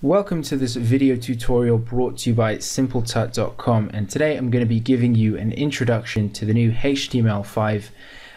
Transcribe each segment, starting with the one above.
Welcome to this video tutorial brought to you by simpletut.com and today I'm going to be giving you an introduction to the new HTML5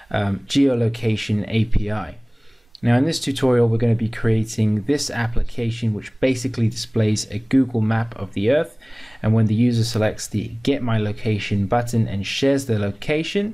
um, geolocation API. Now in this tutorial we're going to be creating this application which basically displays a Google map of the earth and when the user selects the get my location button and shares their location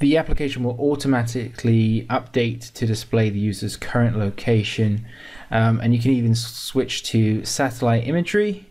the application will automatically update to display the user's current location um, and you can even switch to satellite imagery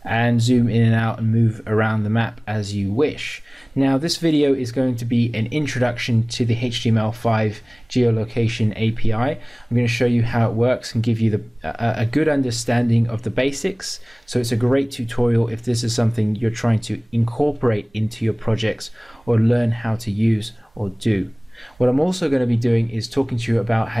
and zoom in and out and move around the map as you wish. Now this video is going to be an introduction to the HTML5 geolocation API. I'm going to show you how it works and give you the, a, a good understanding of the basics. So it's a great tutorial if this is something you're trying to incorporate into your projects or learn how to use or do. What I'm also going to be doing is talking to you about how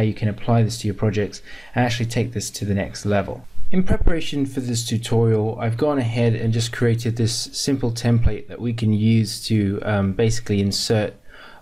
you can apply this to your projects and actually take this to the next level. In preparation for this tutorial, I've gone ahead and just created this simple template that we can use to um, basically insert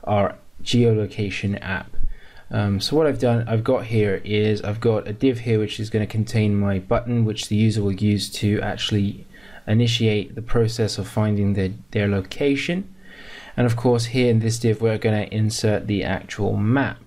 our geolocation app. Um, so what I've done, I've got here is I've got a div here which is going to contain my button which the user will use to actually initiate the process of finding their, their location. And of course here in this div we're going to insert the actual map.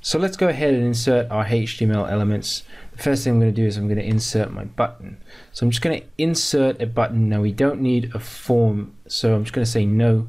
So let's go ahead and insert our HTML elements. The first thing I'm going to do is I'm going to insert my button. So I'm just going to insert a button. Now we don't need a form, so I'm just going to say no.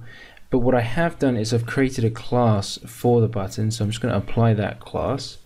But what I have done is I've created a class for the button, so I'm just going to apply that class.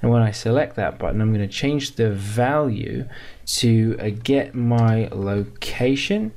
And when I select that button, I'm going to change the value to uh, get my location.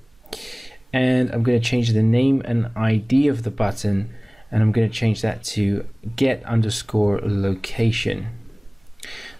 And I'm going to change the name and ID of the button and I'm going to change that to get underscore location.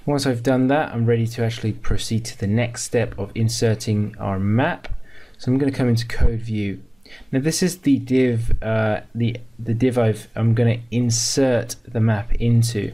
Once I've done that, I'm ready to actually proceed to the next step of inserting our map. So I'm going to come into code view. Now this is the div, uh, the the div I've, I'm going to insert the map into.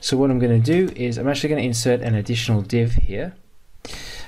So what I'm going to do is I'm actually going to insert an additional div here,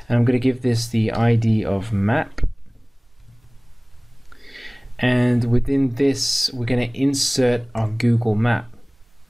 and I'm going to give this the ID of map and within this we're going to insert our Google map.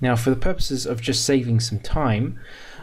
Now for the purposes of just saving some time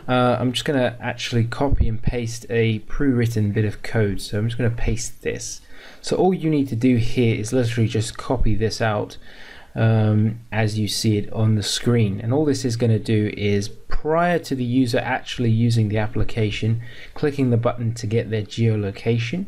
uh, I'm just going to actually copy and paste a pre-written bit of code. So I'm just going to paste this. So all you need to do here is literally just copy this out um, as you see it on the screen. And all this is going to do is prior to the user actually using the application clicking the button to get their geolocation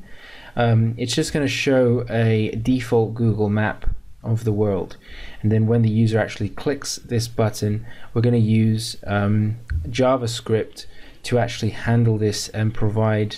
um, it's just going to show a default Google map of the world. And then when the user actually clicks this button, we're going to use um, JavaScript to actually handle this and provide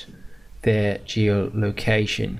their geolocation.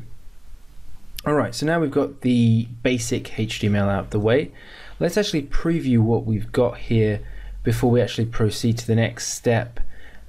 Alright, so now we've got the basic HTML out of the way. Let's actually preview what we've got here before we actually proceed to the next step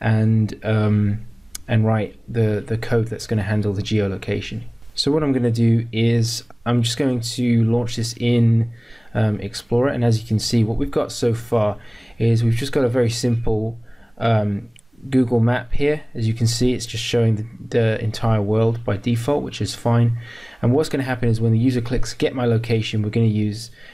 and um, and write the, the code that's going to handle the geolocation. So what I'm going to do is I'm just going to launch this in um, Explorer and as you can see what we've got so far is we've just got a very simple um, Google map here as you can see it's just showing the, the, entire world by default which is fine and what's going to happen is when the user clicks get my location we're going to use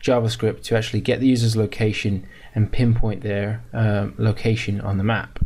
JavaScript to actually get the user's location and pinpoint their um, location on the map.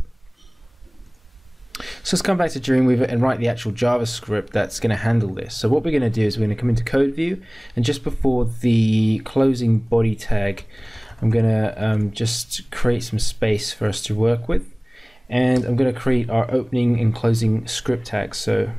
So let's come back to Dreamweaver and write the actual JavaScript that's going to handle this. So what we're going to do is we're going to come into code view and just before the closing body tag I'm going to um, just create some space for us to work with and I'm going to create our opening and closing script tags. So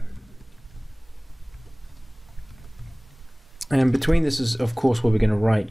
and between this is of course where we're going to write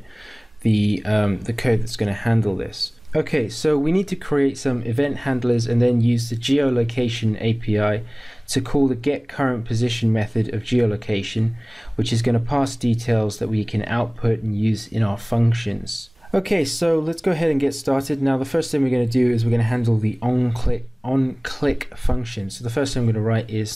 the um, the code that's going to handle this. Okay, so we need to create some event handlers and then use the geolocation API to call the get current position method of geolocation, which is going to pass details that we can output and use in our functions. Okay, so let's go ahead and get started. Now the first thing we're going to do is we're going to handle the on click on click function. So the first thing I'm going to write is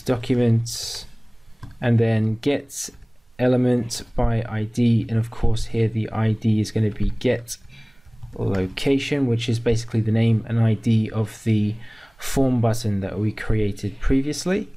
document and then get element by ID and of course here the ID is going to be get location, which is basically the name and ID of the form button that we created previously.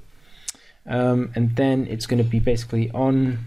Um, and then it's going to be basically on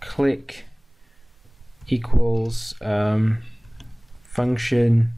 click equals um, function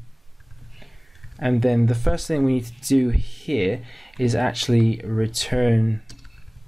And then the first thing we need to do here is actually return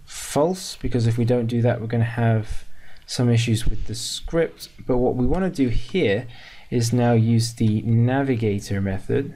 false because if we don't do that we're going to have some issues with the script but what we want to do here is now use the navigator method.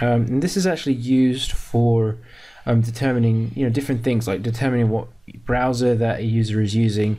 Um, and this is actually used for um, determining you know different things like determining what browser that a user is using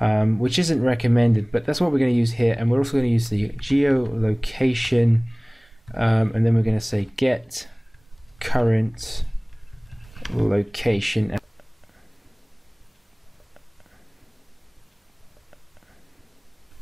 um, which isn't recommended but that's what we're going to use here. And we're also going to use the geolocation um, and then we're going to say get current location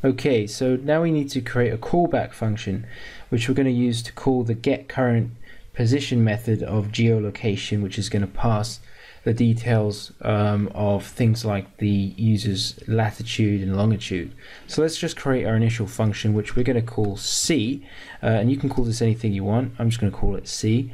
Okay, so now we need to create a callback function, which we're going to use to call the get current position method of geolocation, which is going to pass the details um, of things like the user's latitude and longitude. So let's just create our initial function, which we're going to call C, uh, and you can call this anything you want. I'm just going to call it C.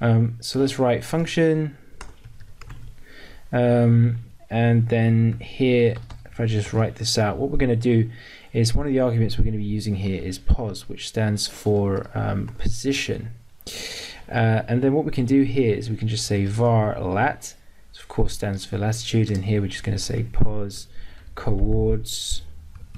Um, so let's write function, um, and then here, if I just write this out, what we're going to do is one of the arguments we're going to be using here is pos, which stands for um, position. Uh, and then what we can do here is we can just say var lat, so of course stands for latitude, and here we're just going to say pos coords,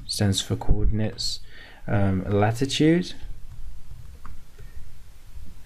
stands for coordinates, um, latitude,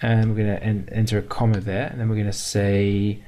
and we're going to en enter a comma there, and then we're going to say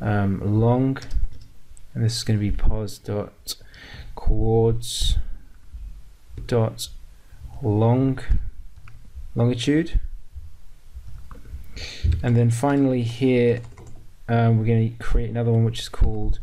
um, long, and this is going to be pos dot dot long longitude. And then finally here um, we're going to create another one which is called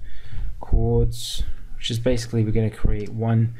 coords which is basically we're going to create one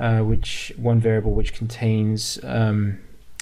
uh, which one variable which contains um,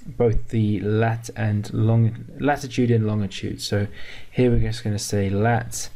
both the lat and long latitude and longitude. So here we're just going to say lat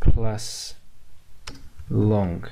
plus long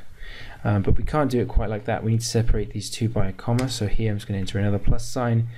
um, but we can't do it quite like that. We need to separate these two by a comma. So here I'm just going to enter another plus sign.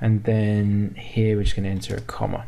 And then here we're just going to enter a comma.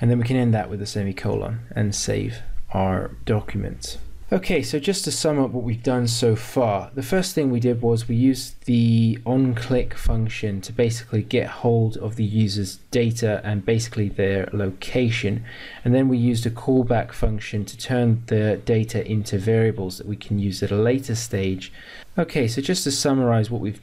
And then we can end that with a semicolon and save our document. Okay, so just to sum up what we've done so far, the first thing we did was we used the on-click function to basically get hold of the user's data and basically their location. And then we used a callback function to turn the data into variables that we can use at a later stage. Okay, so just to summarize what we've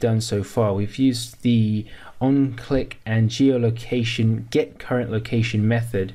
done so far, we've used the on-click and geolocation get current location method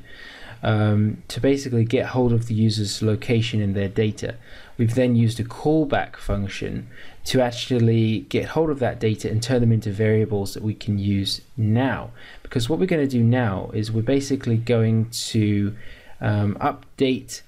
um, to basically get hold of the user's location in their data. We've then used a callback function to actually get hold of that data and turn them into variables that we can use now. Because what we're going to do now is we're basically going to um, update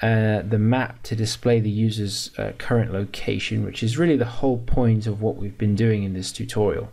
uh, the map to display the user's uh, current location, which is really the whole point of what we've been doing in this tutorial.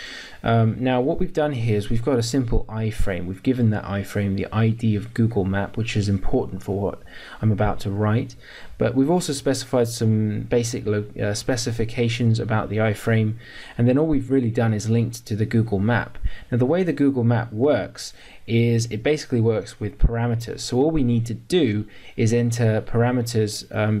Um, now what we've done here is we've got a simple iframe. We've given that iframe the ID of Google Map, which is important for what I'm about to write. But we've also specified some basic uh, specifications about the iframe. And then all we've really done is linked to the Google Map. Now the way the Google Map works is it basically works with parameters. So all we need to do is enter parameters um,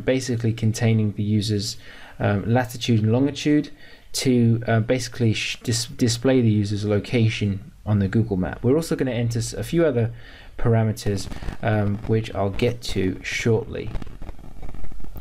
basically containing the user's um, latitude and longitude to uh, basically dis display the user's location on the Google map. We're also going to enter a few other parameters um, which I'll get to shortly.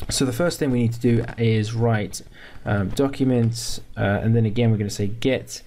So the first thing we need to do is write um, documents uh, and then again we're going to say get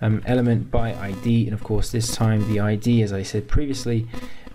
um, element by ID and of course this time the ID as I said previously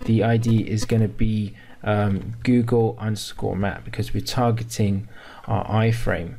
the ID is going to be um, Google underscore map because we're targeting our iframe.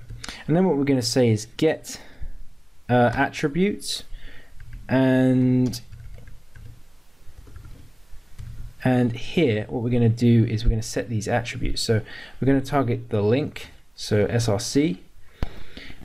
And then what we're going to say is get uh, attributes and and here what we're going to do is we're going to set these attributes. So we're going to target the link, so src.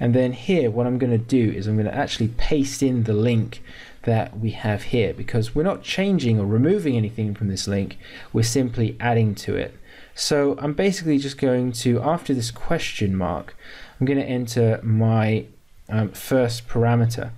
And then here what I'm going to do is I'm going to actually paste in the link that we have here because we're not changing or removing anything from this link, we're simply adding to it. So I'm basically just going to, after this question mark, I'm going to enter my um, first parameter,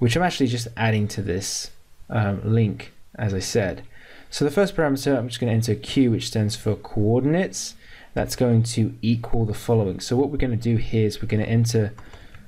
which I'm actually just adding to this um, link, as I said. So the first parameter, I'm just going to enter Q, which stands for coordinates. That's going to equal the following. So what we're going to do here is we're going to enter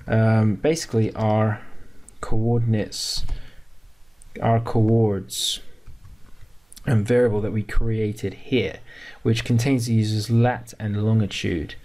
um, basically our coordinates, our coords and variable that we created here, which contains the user's lat and longitude.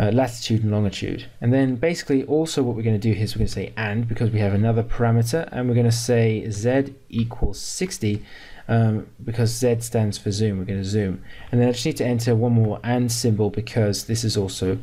Uh, latitude and longitude. And then basically also what we're going to do here is we're going to say and because we have another parameter and we're going to say z equals 60 um, because z stands for zoom. We're going to zoom. And then I just need to enter one more and symbol because this is also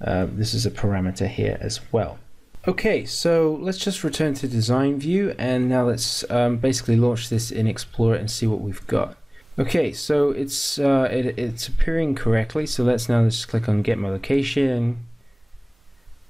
uh, this is a parameter here as well. Okay, so let's just return to design view and now let's um, basically launch this in Explorer and see what we've got. Okay, so it's uh, it, it's appearing correctly. So let's now just click on get my location,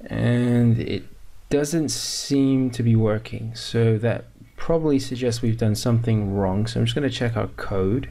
and it doesn't seem to be working. So that probably suggests we've done something wrong. So I'm just going to check our code.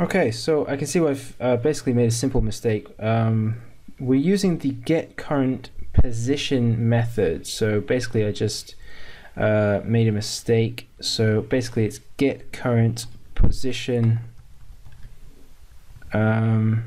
okay, so I can see I've uh, basically made a simple mistake. Um, we're using the get current position method. So basically, I just uh, made a mistake. So basically, it's get current position. Um,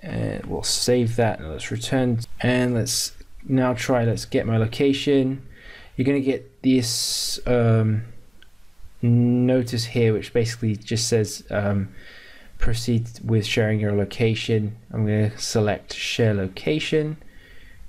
and we'll save that. And let's return and let's now try. Let's get my location. You're gonna get this um, notice here, which basically just says. Um, proceed with sharing your location. I'm going to select share location.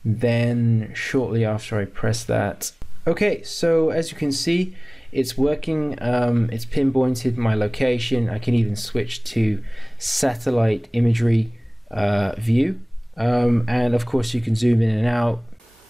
Then shortly after I press that. Okay, so as you can see, it's working. Um, it's pinpointed my location. I can even switch to satellite imagery uh, view. Um, and of course you can zoom in and out.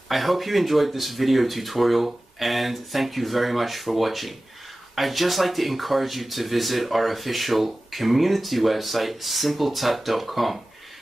I hope you enjoyed this video tutorial and thank you very much for watching. I'd just like to encourage you to visit our official community website, simpletut.com.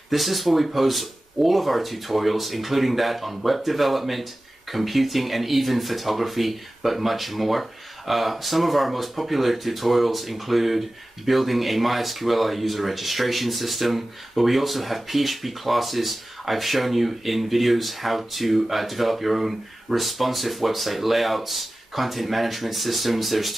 This is where we post all of our tutorials, including that on web development, computing, and even photography, but much more. Uh, some of our most popular tutorials include building a MySQL user registration system, but we also have PHP classes. I've shown you in videos how to uh, develop your own responsive website layouts, content management systems, there's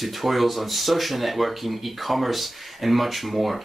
tutorials on social networking, e-commerce, and much more.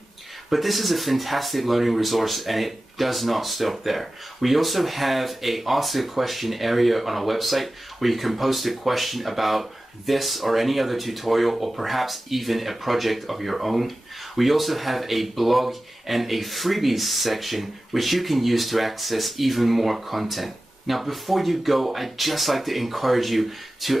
But this is a fantastic learning resource and it does not stop there. We also have a ask a question area on our website where you can post a question about this or any other tutorial or perhaps even a project of your own. We also have a blog and a freebies section which you can use to access even more content. Now, before you go, I'd just like to encourage you to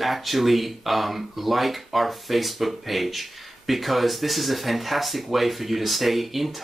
actually um, like our Facebook page because this is a fantastic way for you to stay in,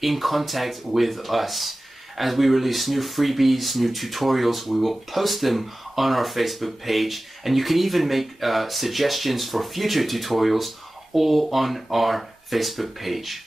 in contact with us. As we release new freebies, new tutorials, we will post them on our Facebook page and you can even make uh, suggestions for future tutorials all on our Facebook page.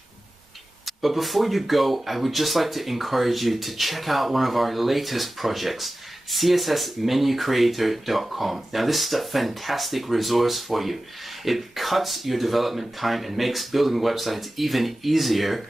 But before you go, I would just like to encourage you to check out one of our latest projects, cssmenucreator.com. Now this is a fantastic resource for you. It cuts your development time and makes building websites even easier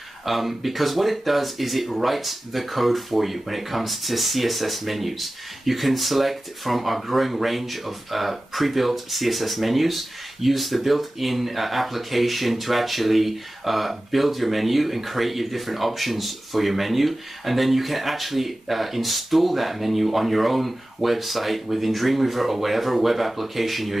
um, because what it does is it writes the code for you when it comes to CSS menus. You can select from our growing range of uh, pre-built CSS menus, use the built-in uh, application to actually uh, build your menu and create your different options for your menu, and then you can actually uh, install that menu on your own website within Dreamweaver or whatever web application you're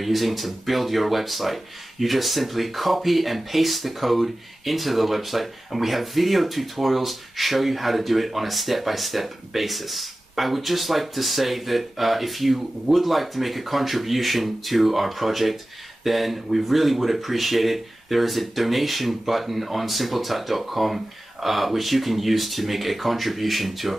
using to build your website. You just simply copy and paste the code into the website and we have video tutorials show you how to do it on a step-by-step -step basis. I would just like to say that uh, if you would like to make a contribution to our project, then we really would appreciate it. There is a donation button on simpletut.com uh, which you can use to make a contribution to a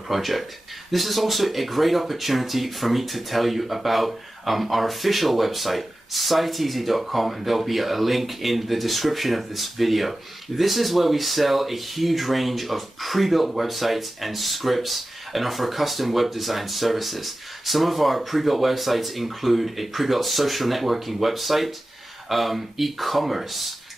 project. This is also a great opportunity for me to tell you about um, our official website, siteezy.com and there'll be a link in the description of this video. This is where we sell a huge range of pre-built websites and scripts and offer custom web design services. Some of our pre-built websites include a pre-built social networking website, um, e-commerce,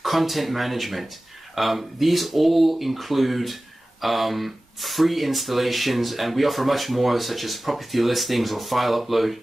content management. Um, these all include um, free installations and we offer much more such as property listings or file upload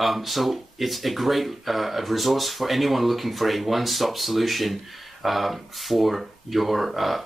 um, so it's a great uh, resource for anyone looking for a one-stop solution um, for your, uh,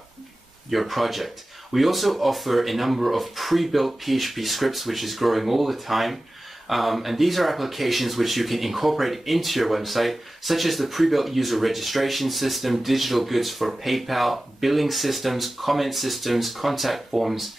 your project. We also offer a number of pre-built PHP scripts, which is growing all the time. Um, and these are applications which you can incorporate into your website, such as the pre-built user registration system, digital goods for PayPal, billing systems, comment systems, contact forms,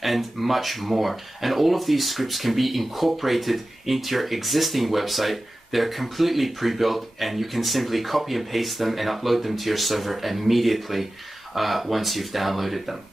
and much more. And all of these scripts can be incorporated into your existing website. They're completely pre-built and you can simply copy and paste them and upload them to your server immediately uh, once you've downloaded them.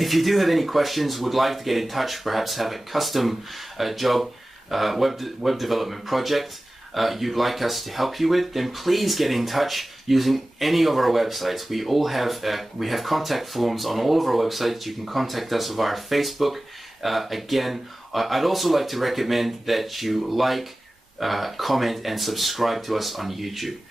If you do have any questions, would like to get in touch, perhaps have a custom uh, job, uh, web, de web development project uh, you'd like us to help you with, then please get in touch using any of our websites. We all have uh, we have contact forms on all of our websites. You can contact us via Facebook. Uh, again, I'd also like to recommend that you like, uh, comment, and subscribe to us on YouTube.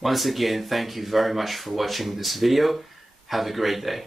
Once again, thank you very much for watching this video. Have a great day.